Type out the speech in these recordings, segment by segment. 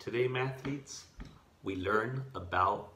Today, mathletes, we learn about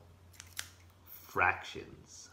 fractions.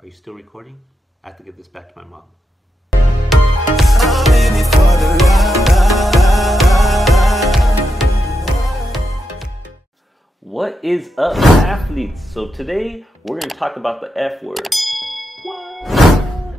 Are you still recording? I have to give this back to my mom. What is up, mathletes? So today we're going to talk about the F word. What?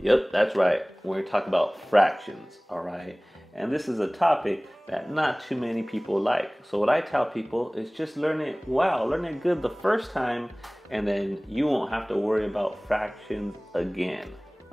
Yep, that's right. We're going to talk about fractions, all right? And this is a topic that not too many people like. So what I tell people is just learn it well, learn it good the first time, and then you won't have to worry about fractions again.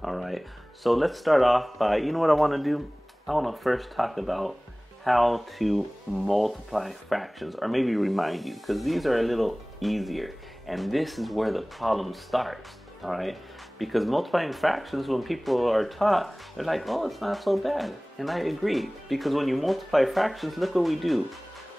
All right. So let's start off by, you know what I want to do? I want to first talk about how to multiply fractions, or maybe remind you, because these are a little easier. And this is where the problem starts. All right. Because multiplying fractions, when people are taught, they're like, oh, it's not so bad. And I agree. Because when you multiply fractions, look what we do.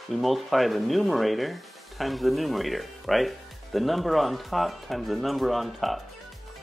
We multiply the numerator times the numerator, right? The number on top times the number on top.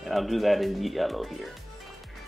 And I'll do that in yellow here.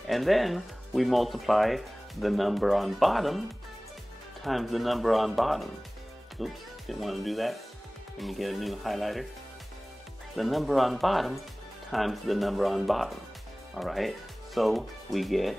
And then we multiply the number on bottom times the number on bottom. Oops, didn't want to do that. Let me get a new highlighter. The number on bottom times the number on bottom. All right, so we get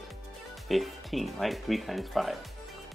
15, right? 3 times 5.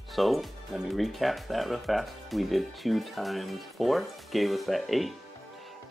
So let me recap that real fast. We did 2 times 4, gave us that 8.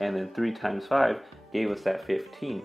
And then 3 times 5 gave us that 15.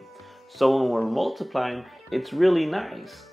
So when we're multiplying, it's really nice.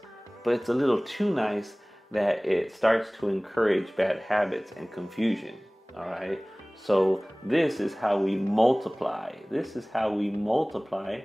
But it's a little too nice that it starts to encourage bad habits and confusion. All right. So this is how we multiply. This is how we multiply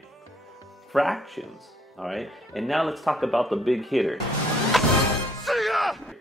fractions. All right. And now let's talk about the big hitter.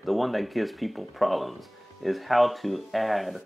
The one that gives people problems is how to add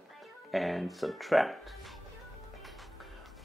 and subtract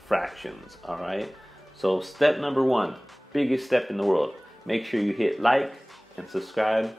fractions. All right. So step number one, biggest step in the world. Make sure you hit like and subscribe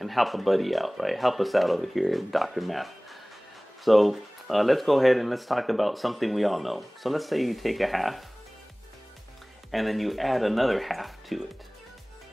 and help a buddy out, right? Help us out over here Dr. Math. So uh, let's go ahead and let's talk about something we all know. So let's say you take a half and then you add another half to it,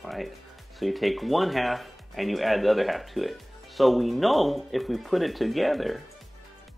right? So you take one half and you add the other half to it. So we know if we put it together,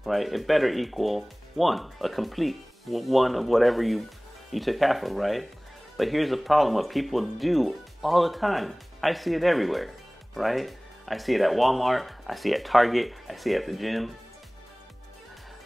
right, it better equal one, a complete one of whatever you, you took half of, right? But here's the problem, what people do all the time, I see it everywhere, right? I see it at Walmart, I see it at Target, I see it at the gym.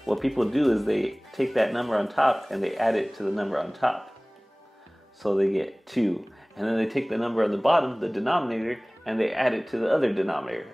What people do is they take that number on top and they add it to the number on top. So they get 2. And then they take the number on the bottom, the denominator, and they add it to the other denominator.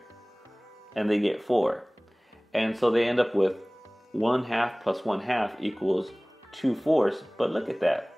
And they get 4. And so they end up with 1 half plus 1 half equals 2 fourths. But look at that.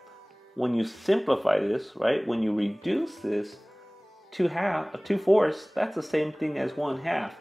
When you simplify this, right, when you reduce this, 2 half, uh, 2 fourths, that's the same thing as 1 half.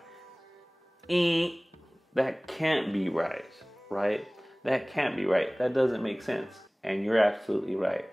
E, that can't be right, right? That can't be right. That doesn't make sense. And you're absolutely right.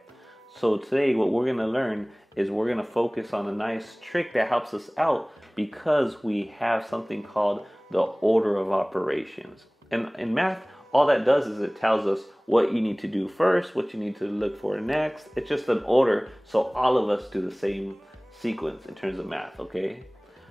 So today what we're going to learn is we're going to focus on a nice trick that helps us out because we have something called the order of operations. And in math, all that does is it tells us what you need to do first, what you need to look for next. It's just an order so all of us do the same sequence in terms of math, okay?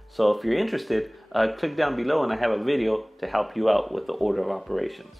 So if you're interested, uh, click down below and I have a video to help you out with the order of operations.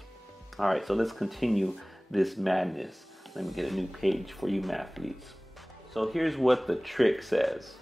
All right, so let's continue this madness. Let me get a new page for you mathletes. So here's what the trick says.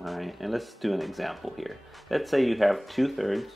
All right, and let's do an example here. Let's say you have two thirds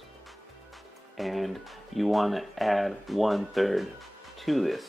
and you want to add one third to this.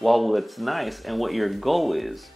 Well, what's nice and what your goal is,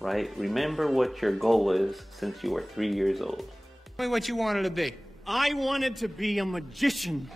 right? Remember what your goal is since you were three years old. Tell me what you wanted to be. I wanted to be a magician.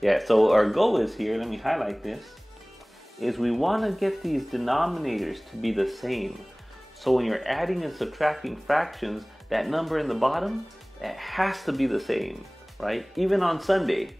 Yeah, so our goal is here, let me highlight this, is we want to get these denominators to be the same. So when you're adding and subtracting fractions, that number in the bottom, it has to be the same, right? Even on Sunday,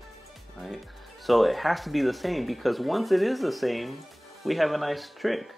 right? So it has to be the same because once it is the same, we have a nice trick.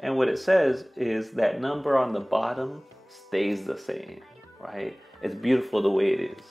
And what it says is that number on the bottom stays the same, right? It's beautiful the way it is.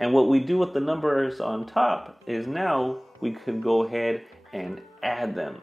And what we do with the numbers on top is now we could go ahead and add them.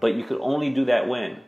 But you could only do that when?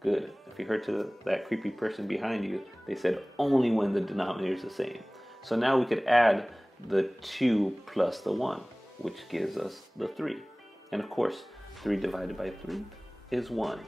Good. If you heard to that creepy person behind you, they said only when the denominator is the same. So now we could add the 2 plus the 1, which gives us the 3. And of course, 3 divided by 3 is 1.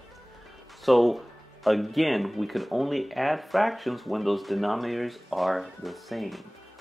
So again, we could only add fractions when those denominators are the same.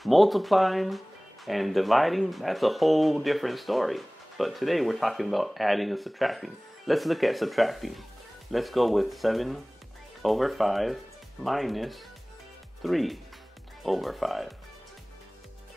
Multiplying and dividing, that's a whole different story. But today we're talking about adding and subtracting. Let's look at subtracting. Let's go with 7 over 5 minus 3 over 5.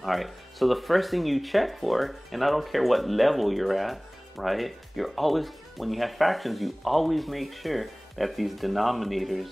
All right, so the first thing you check for, and I don't care what level you're at, right? You're always, when you have fractions, you always make sure that these denominators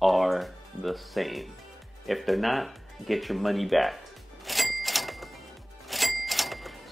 are the same. If they're not, get your money back.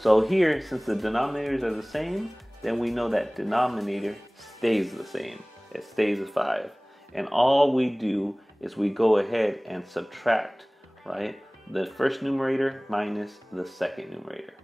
So here, since the denominators are the same, then we know that denominator stays the same. It stays at 5. And all we do is we go ahead and subtract, right? The first numerator minus the second numerator.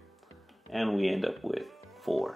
And we end up with 4.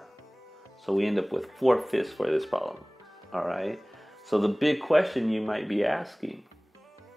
So we end up with 4 fifths for this problem. All right? So the big question you might be asking,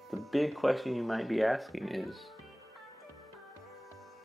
the big question you might be asking is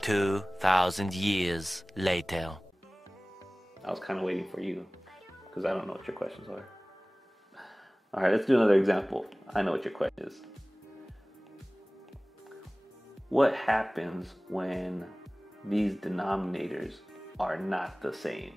2,000 years later. I was kind of waiting for you because I don't know what your questions are. All right, let's do another example. I know what your question is. What happens when these denominators are not the same?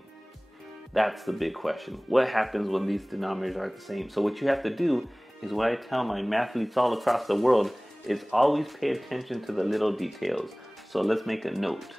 That's the big question. What happens when these denominators aren't the same? So what you have to do is what I tell my mathletes all across the world is always pay attention to the little details. So let's make a note,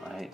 right?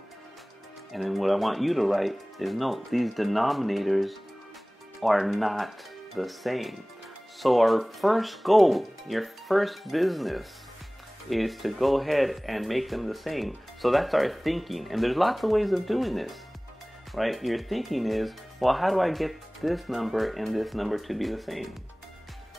And then what I want you to write is note, these denominators are not the same. So our first goal, your first business is to go ahead and make them the same. So that's our thinking. And there's lots of ways of doing this right? Your thinking is, well, how do I get this number and this number to be the same?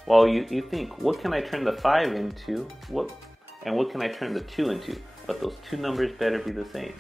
Well, you, you think, what can I turn the 5 into? What And what can I turn the 2 into? But those two numbers better be the same.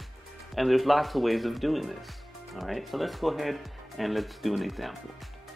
And there's lots of ways of doing this. All right, so let's go ahead and let's do an example.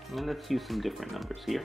And let's use some different numbers here.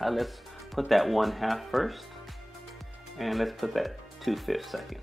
Uh, let's put that 1 half first. And let's put that 2 fifths second.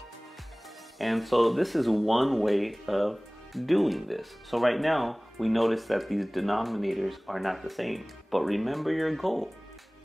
And so this is one way of doing this. So right now, we notice that these denominators are not the same. But remember your goal,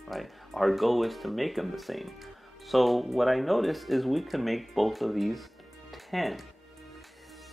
right? Our goal is to make them the same. So what I notice is we can make both of these 10.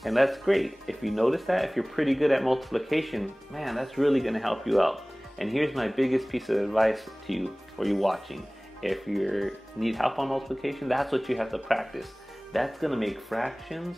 And that's great. If you notice that, if you're pretty good at multiplication, man, that's really gonna help you out. And here's my biggest piece of advice to you for you watching. If you need help on multiplication, that's what you have to practice. That's gonna make fractions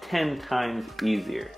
10 times easier.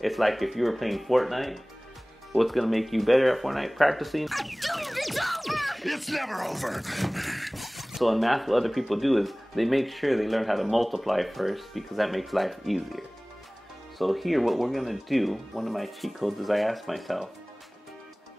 It's like if you were playing Fortnite, what's gonna make you better at Fortnite? Practicing. It's never over. So in math, what other people do is they make sure they learn how to multiply first because that makes life easier. So here, what we're gonna do, one of my cheat codes is I ask myself,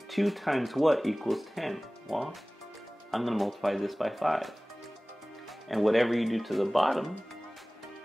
two times what equals 10? Well, I'm gonna multiply this by five. And whatever you do to the bottom,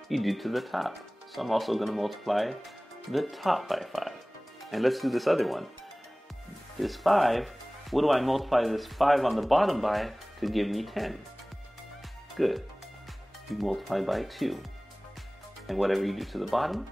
you do to the top. So I'm also going to multiply the top by 5. And let's do this other one. This 5, what do I multiply this 5 on the bottom by to give me 10? Good. You multiply by 2. And whatever you do to the bottom,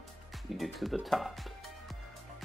you do to the top.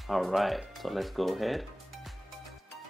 Alright, so let's go ahead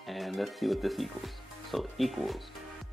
and let's see what this equals. So equals.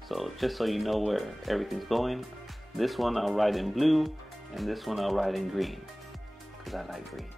So just so you know where everything's going, this one I'll write in blue and this one I'll write in green because I like green.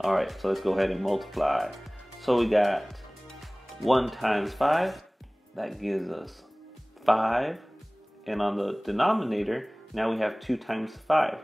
All right, so let's go ahead and multiply. So we got 1 times 5, that gives us 5. And on the denominator, now we have 2 times 5,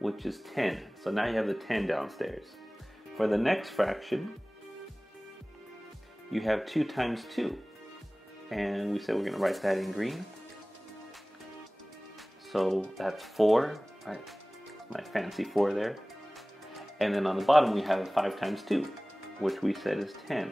which is 10. So now you have the 10 downstairs. For the next fraction, you have 2 times 2. And we said we're going to write that in green. So that's 4, right? my fancy 4 there. And then on the bottom we have a 5 times 2, which we said is 10.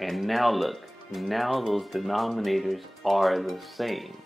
And now look, now those denominators are the same.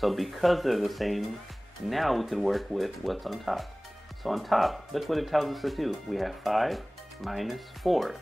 So because they're the same, now we can work with what's on top. So on top, look what it tells us to do. We have 5 minus 4.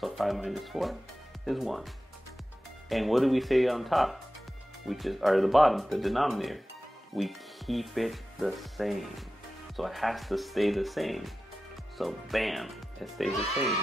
So 5 minus 4 is 1. And what do we say on top? We just, or the bottom, the denominator. We keep it the same. So it has to stay the same. So bam, it stays the same.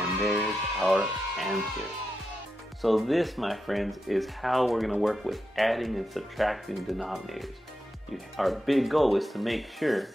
And there's our answer. So this, my friends, is how we're gonna work with adding and subtracting denominators. You, our big goal is to make sure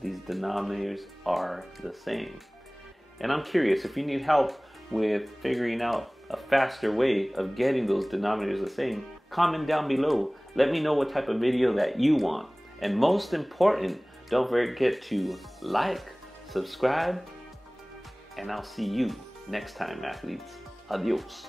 these denominators are the same. And I'm curious, if you need help with figuring out a faster way of getting those denominators the same, comment down below. Let me know what type of video that you want. And most important, don't forget to like, subscribe, and I'll see you next time, mathletes. Adeus.